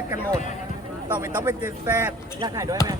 ดกันหมด ต่อไปต้องเป็นเจนแซดอยากถ่ายด้วยไหม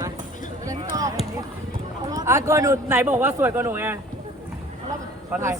มาอะก็หนูไหนบอกว่าสวยกว่าหนูไงขอถ่าย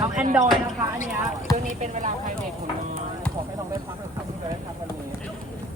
น้องแอนดรอยนะคะอันเนี้ยช่วงนี้เป็นเวลาไพรเวทของน้องขอให้น้องได้พักหน่อยครับที่จะได้พักวันนี้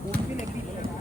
คุณพี่เล็กดิเลยนะ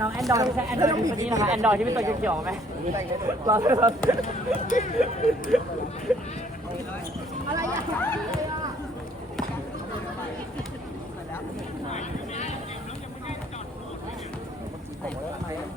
น้องแอนดรอยไม่ใช่แอนดรอยที่คนนี้นะคะแอนดรอยที่เป็นตัวเขียวๆไหมแต่งได้เลยรอเลยครับ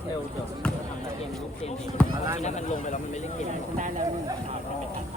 เร็วเดี๋ยวทำเกมลูกเกมเองอะไรนี่มันลงไปแล้วมันไม่ได้กินได้แล้วนี่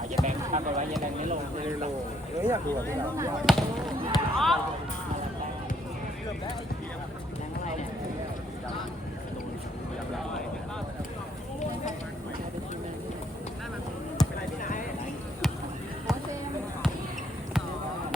อย่าแบ่งทำไปไว้อย่าแบ่งไม่ลงไม่ลงเฮ้ยอยากดูอะพี่เรา มั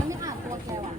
นไม่อาบตัวแกว่ะ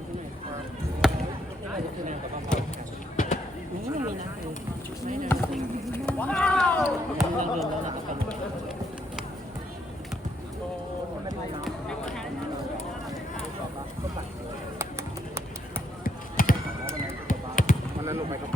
มันนั้นลงไปก็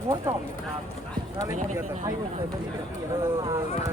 โคตรจ่องครับ ถ้าไม่ได้เป็นให้เคยเป็นเออใช่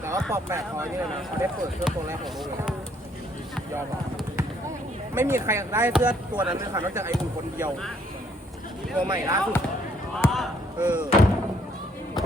แต่ว่าปอกแปดคอยนี่เลยนะเขาได้เปิดเสื้อตัวแรกของโลกเลยยอมอะไม่มีใครได้เสื้อตัวนั้นเลยค่ะนอกจากไอ้อุ่นคนเดียวตัวใหม่ล่าสุดเออ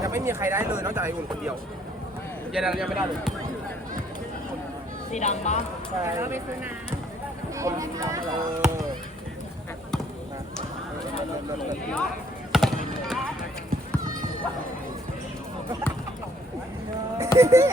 ยังไม่มีใครได้เลยนอกจากไอ้อุ่นคนเดียวยันนั้นยังไม่ได้เลยสีดำปะใช่เราไปซื้อน้ำคนเออ เห็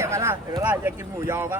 นไหมล่ะเห็นไหมล่ะอยากกินหมูยอปะ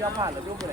ยอมผ่านหรือรูปอะไร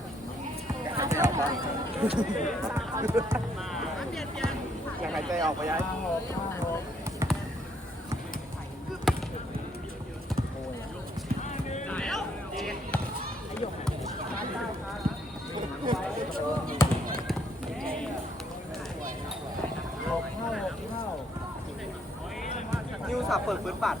บัตร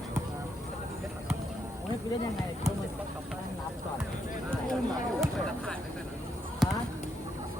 ให้กูเล่นยังไงกูมันก็ขับบ้านรับก่อนฮะ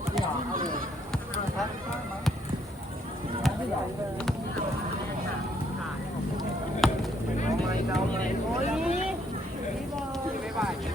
ไม่อยากเอาเลยครัไม่อยาเลยเอาไม่เอาไม่โอ้ยบ๊ายบ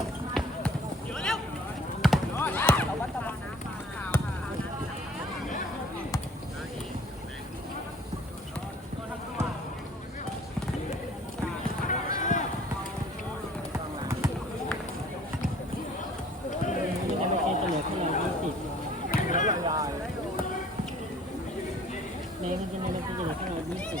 ในมันจะในมันจะเฉลี่ยแค่ร้อยยี่สิบ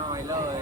น้อยเลย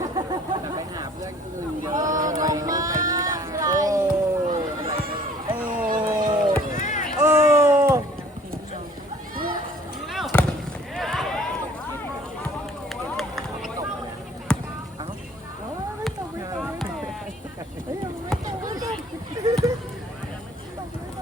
แต่ไปหาเพื่อนคืนเยอะมากอะไร โอ้โอ้โอ้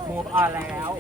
มูฟออนแล้ว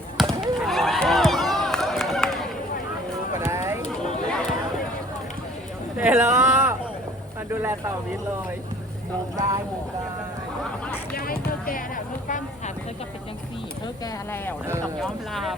มาได้ เดลมา ดูแลต่อวิทย์เลยมุกได้มุกได้ยายเธอแกน่ะเธอกล้ามขาดเธอกับเป็นจังสี่เธอแกแล้วเธอต้องยอมรับ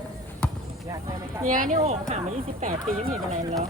อยากได้ไหมครับเนี่ยนี่โอ้ผ่านมา 28 ปียังไม่เห็นอะไรเลย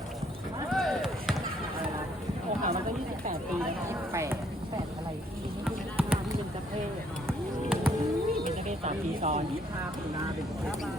โอ้ผ่านมาตั้ง28 ปีแล้วนะ28 8อะไรที่นี่เป็นที่เป็นประเภทเป็นประเภทสามปีซ้อนยี่ห้าปีหน้าเป็นห้ามา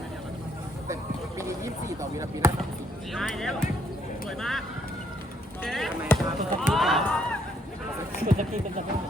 แต่ปีนี้ยี่สิบสี่ต่อวีละปีหน้าสามสิบทำไมครับ เป็นสกีเป็นประเภท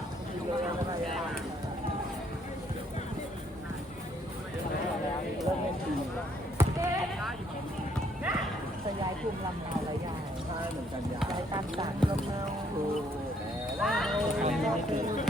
จะย้ายภูมิลำเนาและยายใช่เหมือนกันยาย้ายตามสั่งลำเนาถูก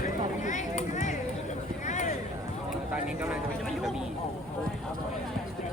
แต่ตอนนี้กำลังจะไปกระบี่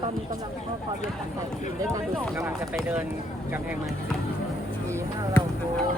ตอนนี้กำลังเข้าคอเรียนการสอนอยู่ด้การดูกำลังจะไปเดินกำแพงเมืองจีน เราโกง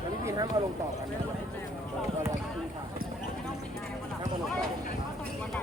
แล้วพี่พีนห้ามเอาลงต่อกันนะเราลองขึ้นค่ะห้ามเอาลงต่อ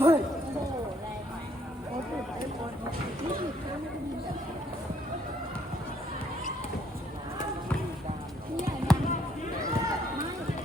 เฮ้ย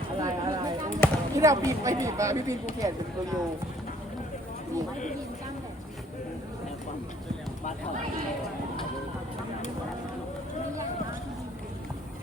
อะไรอะไรที่เราบีบ ไปบีบมาพี่พีนกูเขียนเป็นตัวยู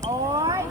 โอ้ย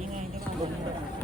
ยังไงได้บ้างลงได้บ้าง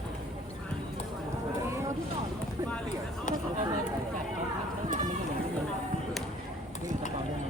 นี่กระเป๋ายังไง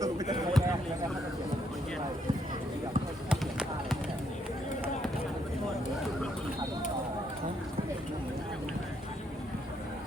ตัวไม่ต้องแรกแล้วก็เขียนว่าเป็นอะไร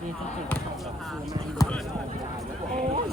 นี่จะเก็บของซื้อมาให้ดู โอ้ย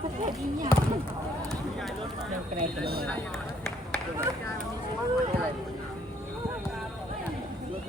ประเภทอีหยัง เรื่องไกลกันเลย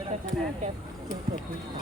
แต่ขนาดแกกินเสร็จกินขา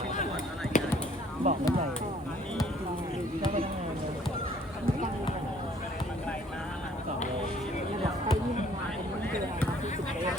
ว บอกไม่ใหญ่ก็ไม่ต้องานเลยสองโลอยากไปยิ่งงานเป็นมันคืออะไรนะที่สุดเลยนะ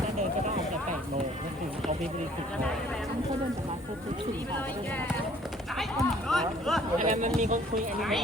ถ้าเดินก็ต้องออกจากแปดโมงก็ถึงเขาไปบริสุทธิ์โมงฉันก็เดินจากร้านเฟอร์ฟิสถึงเขาเลยนะอันนั้นมันมีคนคุยอันนี้ไม่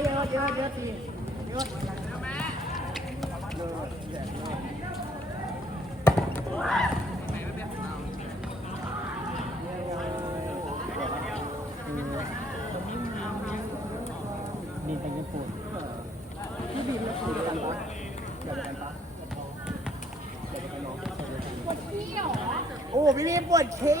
พี่พี่ปวดขี้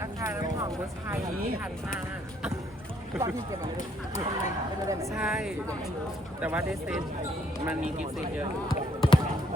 ราคาน้ำหอมผู้ชายพันห้าใช่ แต่ว่าได้เซตมันมีกิฟต์เซตเยอะ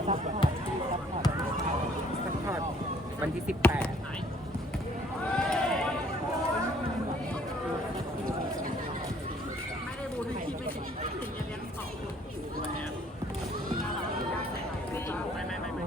ซัพพอร์ตซัพพอร์ต ซัพพอร์ต วันที่ 18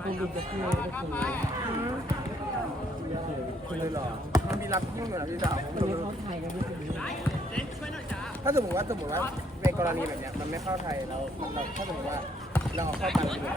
คุณดินจะพูดก็คือคุณเลยหรอ มันมีรับยุ่งเหรอพี่สาวมันไม่เข้าไทยแล้วนี่คือถ้าสมมติว่าสมมติว่าในกรณีแบบเนี้ยมันไม่เข้าไทยเราเราถ้าสมมติว่าเราเข้าตังค์ไปเล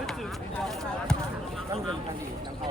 ย ต้องเป็นพันธุ์ทั้งเข้า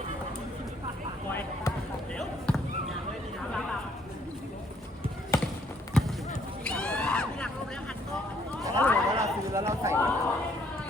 ถ้าสมมติว่าเราซื้อแล้วเราใส่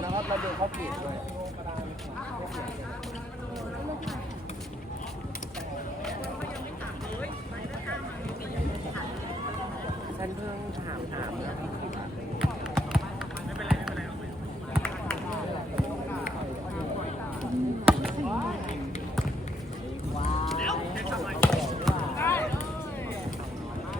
แล้วก็เราดินเขาเกตด้วยฉันเพิ่งถามถามนะ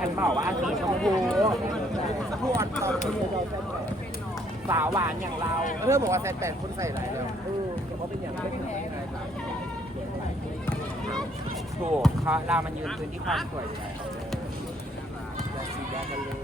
ฉันบอกว่าสีชมพูพวดสาวหวานอย่างเราเรื่องบอกว่าแฟนแต่คนใส่หลายแล้วเออแต่ว่าเป็นอย่างไม่ถึง ถูกเพราะเรามันยืนพื้นที่ความสวยอยู่แล้วอย่าสีแดงกันเลย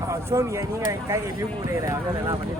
อ๋อช่วงนี้นี่ไงใกล้เอพิวบูเดย์แล้วใช่ไหมล่ะวันนี้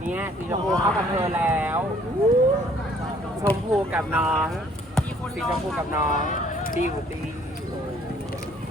เนี่ยสีชมพูเข้ากับเธอแล้ว ชมพูกับน้องสีชมพูกับน้องบิวตี้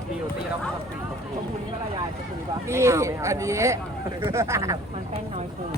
บิวตี้แล้วก็สีชมพูชมพูนี่ก็ระยายชมพูป่ะนี่อันนี้มันแป้งน้อยคูณ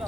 ปัก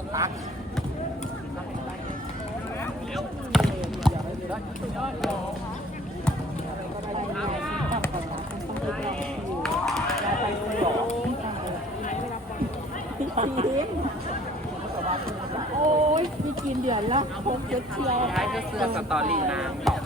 โอ้ยมีกินเดือนละพกเยอะเชียวใช้เสื้อสตอรี่นางบอก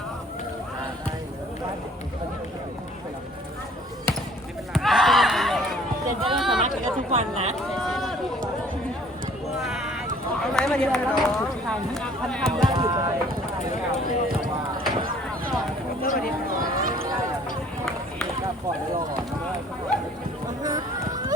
เจนก็สามารถกินได้ทุกวันนะ ทำไมมันยังน้องทำทำทำได้อยู่เลยเมื่อวันนี้ก็ก่อนรอก่อน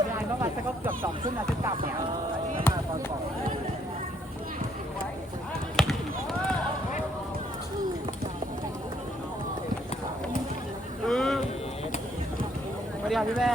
ยายเมื่อวานฉันก็เกือบสองทุ่มแล้วฉันกลับเนี่ยสวัสดีครับพี่แม่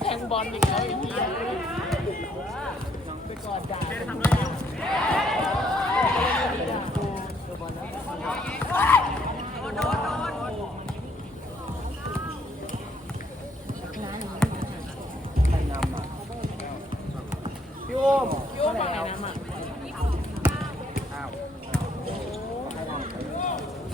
แทง บอลอีกแล้วไอ้เหี้ยพี่โอ้มพี่โอมอกไงนะมา อ้าว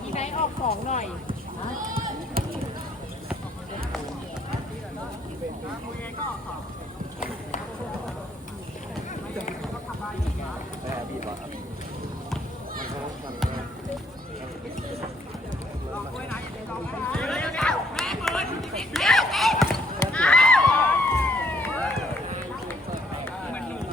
พี่ไนออกของ หน่อย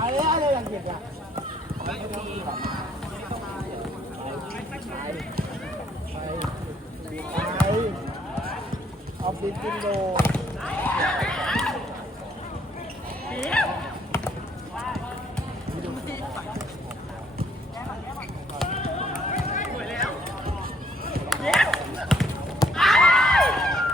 อะไรอะไรอย่างเงี้ยอะไปออฟฟิศจินโด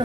กั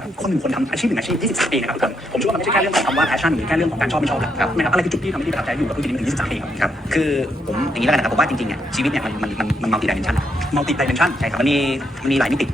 บคนหนึ่งคนทำอาชีพหนึ่งอาชีพ 23 ปีนะครับทุกคน ผมเชื่อว่ามันไม่ใช่แค่เรื่องของคำว่า passion หรือแค่เรื่องของการชอบไม่ชอบครับนะครับ อะไรคือจุดที่ทำให้พี่ประทับใจอยู่กับธุรกิจนี้มาถึง23 ปีครับครับ คือผมอย่างนี้แล้วกันนะครับผมว่าจริงๆเนี่ยชีวิตเนี่ยมันมันมันมันมัลติดิเมนชัน multi dimension ใช่ครับ มันมีมันมีหลายมิติ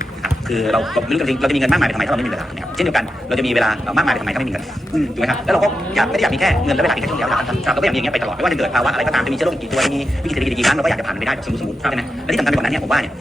ครับคือเราเราไม่รู้จริงๆเราจะมีเงินมากมายไปทำไมถ้าเราไม่มีเวลานะครับเช่นเดียวกันเราจะมีเวลามากมายไปทำไมถ้าไม่มีเงินอืมถูกไหมครับแล้วเราก็อยากไม่ได้อยากมีแค่เงินและเวลาเพียงแค่ช่วงเดียวนะครับเราก็อยากมีอย่างเงี้ยไปตลอดไม่ว่าจะเกิดภาวะอะไรก็ตามจะมีเชื้อโรคกี่ตัวมีวิกฤตเศรษฐกิจกี่ครั้งเราก็อยากจะผ่านมันไปได้แบบสมมติสมมติใช่ไหมและที่สำคัญไปกว่านั้นเนี่ยผมว่าเนี่ย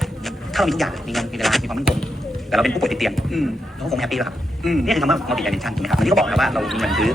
ถ้าเรามีทุกอย่างมีเงินมีเวลามีความมั่นคงแต่เราเป็นผู้ป่วยติดเตียงอืมเราก็คงแฮปปี้แล้วครับอืมนี่คือคำว่า multi dimension ถูกไหมครับอันนี้ก็บอกนะว่าเรามีเงินซื้อ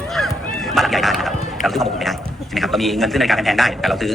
บ้านหลังใหญ่ได้นะครับแต่เราซื้อความอบอุ่นไม่ได้ใช่ไหมครับเรามีเงินซื้อนาฬิกาแพงๆได้แต่เราซื้อ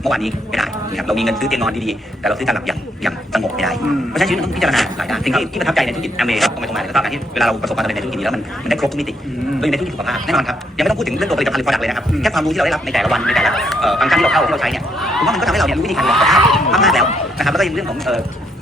เมื่อวานนี้ไม่ได้นะครับเรามีเงินซื้อเตียงนอนดีๆ แต่เราซื้อการหลับอย่างอย่างสงบไม่ได้อืมเพราะฉะนั้นชีวิตมันต้องพิจารณาหลายด้านสิ่งที่ที่ประทับใจในธุรกิจอเมริกาตรงไปตรงมาเลยก็ตามที่เวลาเราประสบความสำเร็จในธุรกิจนี้แล้วมันมันได้ครบทุกมิติโดยในธุรกิจสุขภาพแน่นอนครับยังไม่ต้องพูดถึงเรื่องตัวผลิตภัณฑ์หรือ product เลยนะครับแค่ความรู้ที่เราได้รับในแต่ละวันในแต่ละเอ่อฟังก์ชันที่เราเข้าที่เราใช้เนี่ยผมว่ามันก็ทำให้เราเนี่ยรู้วิธีการวางแผนมากๆแล้วนะครับแล้วก็ยังเรื่องของ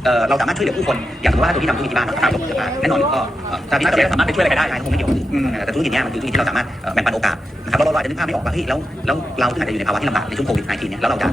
เอ่อเราสามารถช่วยเหลือผู้คนอย่างสมมติว่าตัวที่ทำธุรกิจที่บ้านนะครับจะมาแน่นอนก็เอ่อถ้าพี่จะสามารถไปช่วยอะไรกันได้ใช่คงไม่เกี่ยวอืมแต่ธุรกิจเนี้ยมันคือธุรกิจที่เราสามารถแบ่งปันโอกาสนะครับเราเราอาจจะนึกภาพไม่ออกว่าเฮ้ยแล้วแล้วเราที่อาจจะอยู่ในภาวะที่ลำบากในช่วงโควิด -19 เนี่ยแล้วเราจะ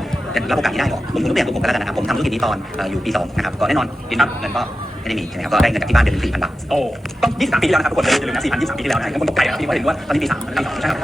รับโอกาสนี้ได้หรอผมผมยกตัวอย่างตัวผมก็แล้วกันนะครับผมทำธุรกิจนี้ตอนอยู่ปีสองนะครับก็แน่นอนดีนับเงินก็ ไม่ได้มีใช่ไหมครับก็ได้เงินจากที่บ้านเดือนละสี่พันบาทโอ้ต้อง23ปีที่แล้วนะครับทุกคนอย่าลืมนะ4 0 23ปีที่แล้วนะบางคนตกใจนะพี่ว่าเห็นว่าตอนนี้ปี3ปี2ใช่ครับ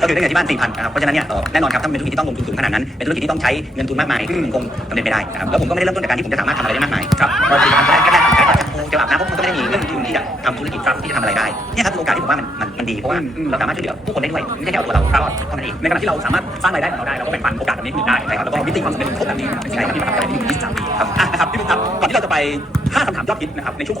ก็คือได้เงินที่บ้านสี่พันนะครับเพราะฉะนั้นเนี่ยเอ่อแน่นอนครับถ้ามันเป็นธุรกิจที่ต้องลงทุนสูงขนาดนั้นเป็นธุรกิจที่ต้องใช้เงินทุนมากมายซึ่งคงดำเนินไม่ได้นะครับแล้วผมก็ไม่ได้เริ่มต้นจากการที่ผมจะสามารถทำอะไรได้มากมายครับพอผลิตภัณฑ์แรกก็ได้ทำการจัดโครงจะอาบน้ำพวกมันก็ไม่ได้มีเงินทุนที่จะทำธุรกิจครับที่จะทำอะไรได้เนี่ยครับคือโอกาสที่ผมว่ามันมันมันดีเพราะว่าอืมเราสามารถช่วยเหลือผู้คนได้ด้วยไม่ใช่แค่เอาตัวเรารอดเท่านั้นเองในขณะที่เราสามารถสร้างรายได้ของเราได้เราก็แบ่งปันโอกาสแบบนี้อื่นได้นะครับแล้วก็มิติความสำเร็จครบแบบนี้นะครับเป็นสิ่งที่ประทับใจที่23ปีครับอะ นะครับพี่ปุ๊กครับก่อนที่เราจะไป5คำถามยอดฮิตนะครับในช่วงโ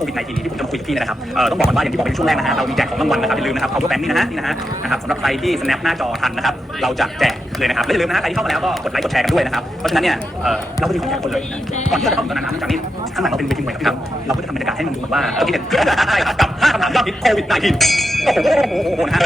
ควิด -19 ที่ผมจะมาคุยกับพี่นะครับเอ่อต้องบอกก่อนว่าอย่างที่บอกไปในช่วงแรกนะฮะเรามีแจกของรางวัลนะครับอย่าลืมนะครับ power bank นี่นะฮะนี่นะฮะนะครับสำหรับใครที่ snap หน้าจอทันนะครับเราจะแจกเลยนะครับและอย่าลืมนะฮะใครที่เข้ามาแล้วก็กดไลค์กดแชร์กันด้วยนะครับเพราะฉะนั้นเนี่ยเอ่อเราก็มีของแจกคนเลยนะก่อนที่เราจะเข้าถึงตอนนั้นนะเนื่องจากนี้ข้างหลังเราเป็นเวทีมวยครับพี่ครับเราก็จะทำบรรยากาศให้มันดูเหมือนว่าเราที่เด็ดได้ครับกับ5คำถามยอดฮิตโควิด -19 โอ้โหโอ้โหโอ้โหนะฮะ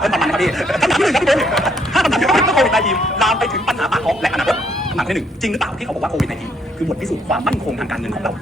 เป็นประมาณครับพี่คำถามที่หนึ่งครับพี่เบนห้าคำถามที่ว่าโควิด -19 ลามไปถึงปัญหาปากท้องและอนาคตคำถามที่หนึ่งจริงหรือเปล่าที่เขาบอกว่าโควิด -19 คือบทพิสูจน์ความมั่นคงทางการเงินของเรา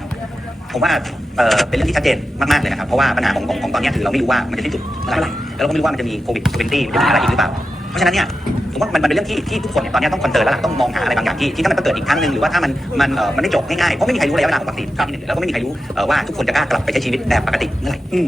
ผมว่าเออเป็นเรื่องที่ชัดเจนมากๆเลยนะครับ เพราะว่าปัญหาของของของตอนนี้คือเราไม่รู้ว่ามันจะสิ้นสุดเมื่อไหร่แล้วเราก็ไม่รู้ว่ามันจะมีโควิด20มันจะมีอะไรอีกหรือเปล่า เพราะฉะนั้นเนี่ยผมว่ามันเป็นเรื่องที่ที่ทุกคนเนี่ยตอนนี้ต้องคอนเซิร์นแล้วล่ะต้องมองหาอะไรบางอย่างที่ที่ถ้ามันเกิดอีกครั้งหนึ่งหรือว่าถ้ามันมันเออมันไม่จบง่ายๆเพราะไม่มีใครรู้ระยะเวลาของวัคซีนครับที่หนึ่งแล้วก็ไม่มีใครรู้เออว่าทุกคนจะกล้ากลับไปใช้ชีวิตแบบปกติเมื่อไหร่อืม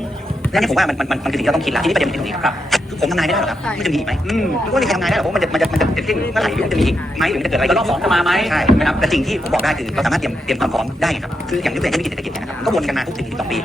นั่นเนี่ยผมว่ามันมันมันคือสิ่งที่เราต้องคิดละทีนี้ประเด็นมันอยู่ตรงนี้ครับ ผมทำนายไม่ได้หรอกครับมันจะมีอีกไหมอืมทุกคนไม่มีใครทำนายได้หรอกว่ามันจะมันจะมันจะเสร็จสิ้นเมื่อไหร่หรือมันจะมีอีกไหมหรือมันจะเกิดอะไรแล้วรอบสองจะมาไหมใช่นะครับแต่สิ่งที่ผมบอกได้คือเราสามารถเตรียมเตรียมความพร้อมได้ไงครับคืออย่างยกตัวอย่างเช่นวิกฤตเศรษฐกิจเนี่ยนะครับมันก็วนกันมาทุกสิบสิบสองปี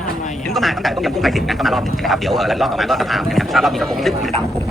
ถึงก็มาตั้งแต่ต้มยำกุ้งไข่สิบนะก็มารอบหนึ่งใช่ไหมครับเดี๋ยวเออรอบต่อมาก็สภาพนะครับรอบนี้ก็คงซึ่งมันดาวผม